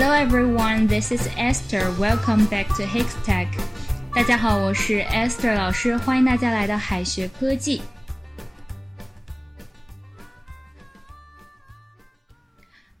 Hello everyone, this is Esther. Welcome back to Hicks Tech. 大家好，我是 Esther 老师，欢迎大家来到海学科技。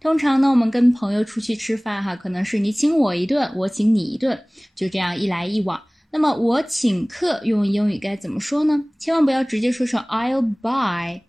通常呢，我们跟朋友出去吃饭哈，可能是你请我一顿，我请你一顿，就这样一来一往。那么我请客用英语该怎么说呢？千万不要直接说成 I'll buy，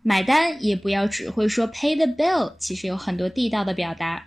买单也不要只会说 pay the bill，其实有很多地道的表达。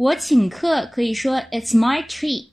我请客可以说 It's my treat。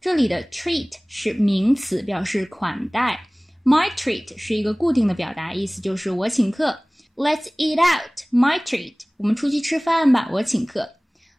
这里的 treat 是名词，表示款待。My treat 是一个固定的表达，意思就是我请客。Let's eat out, my treat。我们出去吃饭吧，我请客。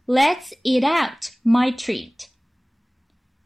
Let's eat out, my treat。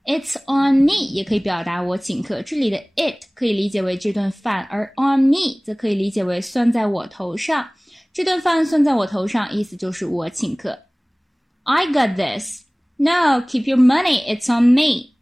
It's on me 也可以表达我请客。这里的 it 可以理解为这顿饭，而 on me 则可以理解为算在我头上。这顿饭算在我头上，意思就是我请客。I got this. No, keep your money. It's on me.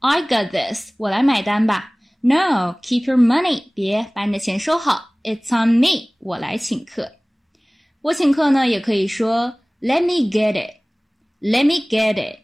I got this. 我来买单吧。No, keep your money. 别把你的钱收好。It's on me. 我来请客。我请客呢，也可以说 Let me get it. Let me get it.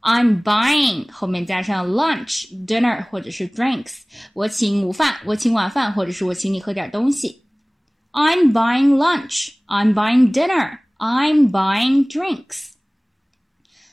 I'm buying 后面加上 lunch, dinner 或者是 drinks。我请午饭，我请晚饭，或者是我请你喝点东西。I'm buying lunch. I'm buying dinner. I'm buying drinks。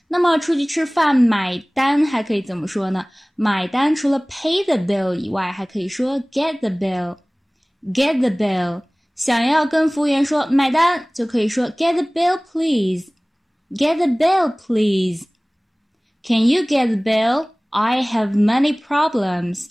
那么出去吃饭买单还可以怎么说呢？买单除了 pay the bill 以外，还可以说 get the bill。get the bill。想要跟服务员说买单，就可以说 get the bill please。get the bill please。Can you get the bill? I have money problems.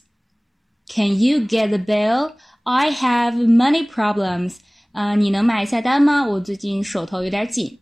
Can you get the bill? I have money problems. 啊，你能买一下单吗？我最近手头有点紧。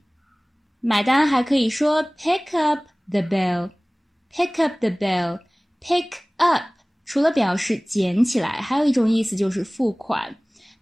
买单还可以说 pick up the bill，pick up the bill，pick up 除了表示捡起来，还有一种意思就是付款。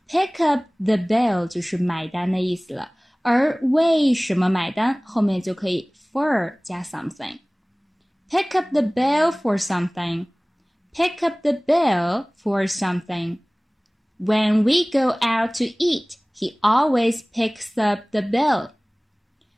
pick up the bill 就是买单的意思了。而为什么买单后面就可以 for 加 something。pick up the bill for something。pick up the bill for something。When we go out to eat, he always picks up the bill.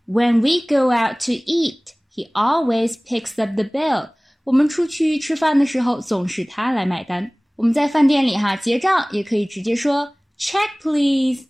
When we go out to eat, he always picks up the bill. 我们出去吃饭的时候，总是他来买单。我们在饭店里哈结账，也可以直接说 check please,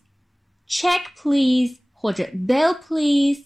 check please，或者 bill please,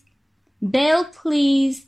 bill please。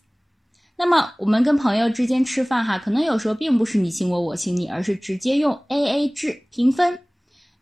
那么我们跟朋友之间吃饭哈，可能有时候并不是你请我，我请你，而是直接用 A A 制平分。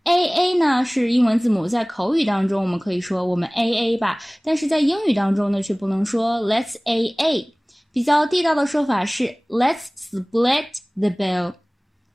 A A 呢是英文字母，在口语当中我们可以说我们 A A 吧，但是在英语当中呢却不能说 Let's A A。比较地道的说法是 Let's split the bill。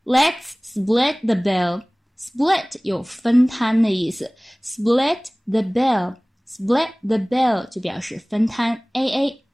Let's split the bill。Split 有分摊的意思，split the bill，split the bill 就表示分摊 A A。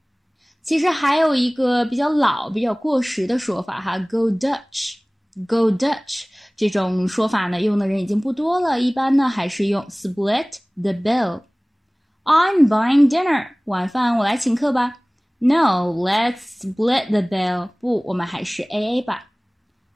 其实还有一个比较老、比较过时的说法哈，Go Dutch，Go Dutch。这种说法呢，用的人已经不多了。一般呢，还是用 split the bill。I'm buying dinner。晚饭我来请客吧。No，let's split the bill。不，我们还是 A A 吧。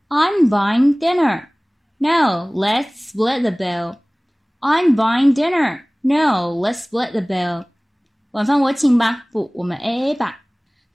I'm buying dinner。No，let's split the bill。I'm buying dinner。No，let's split the bill。晚饭我请吧。不，我们 A A 吧。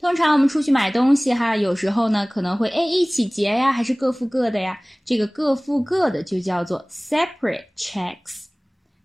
通常我们出去买东西哈，有时候呢可能会哎一起结呀，还是各付各的呀？这个各付各的就叫做 separate checks。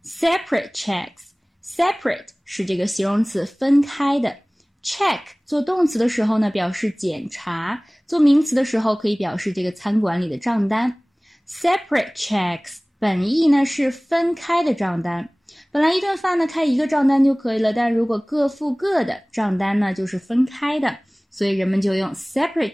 separate checks。separate 是这个形容词分开的。check 做动词的时候呢，表示检查；做名词的时候可以表示这个餐馆里的账单。separate checks 本意呢是分开的账单。本来一顿饭呢开一个账单就可以了，但如果各付各的账单呢就是分开的，所以人们就用 separate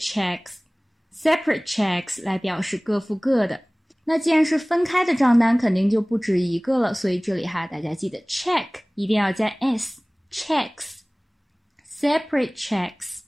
checks，separate checks 来表示各付各的。那既然是分开的账单，肯定就不止一个了，所以这里哈大家记得 check 一定要加 s，checks，separate checks。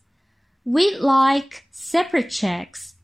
We like separate checks.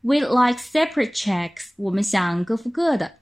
We like separate checks. 我们想各付各的。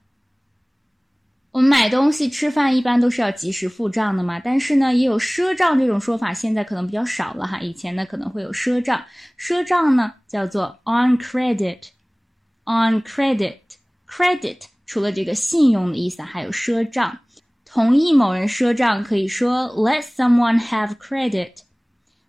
买东西、吃饭一般都是要及时付账的嘛，但是呢，也有赊账这种说法，现在可能比较少了哈。以前呢可能会有赊账，赊账呢叫做 on credit，on credit，credit 除了这个信用的意思，还有赊账。同意某人赊账可以说 let someone have credit。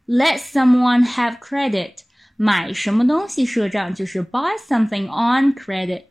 let someone have credit，买什么东西赊账就是 buy something on credit。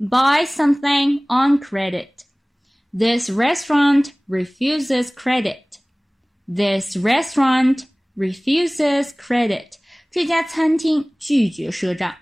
buy something on credit. This restaurant refuses credit. This restaurant refuses credit. 这家餐厅拒绝赊账。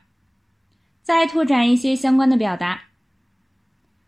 再拓展一些相关的表达，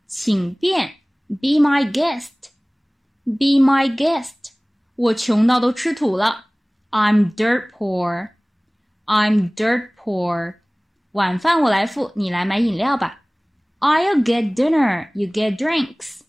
请便，Be my guest。Be my guest。我穷到都吃土了。I'm dirt poor. I'm dirt poor. 晚饭我来付，你来买饮料吧。I'll get dinner, you get drinks.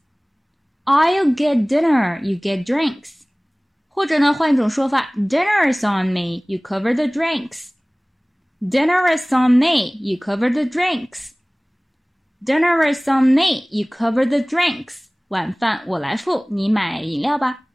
I'll get dinner, you get drinks. 或者呢，换一种说法，Dinner is on me, you cover the drinks. Dinner is on me, you cover the drinks. Dinner is on me, you cover the drinks. 晚饭我来付，你买饮料吧。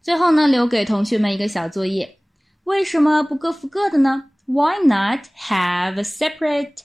最后呢，留给同学们一个小作业：为什么不各付各的呢？Why not have a separate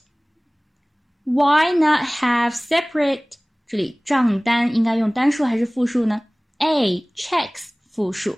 Why not have separate？ 这里账单应该用单数还是复数呢？A checks 复数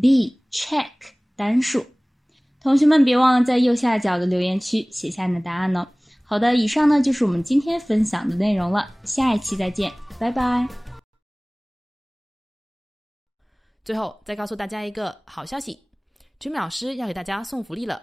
，B check 单数。同学们别忘了在右下角的留言区写下你的答案哦。好的，以上呢就是我们今天分享的内容了，下一期再见，拜拜。最后再告诉大家一个好消息，，JIM 老师要给大家送福利了。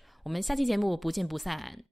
我们下期节目不见不散。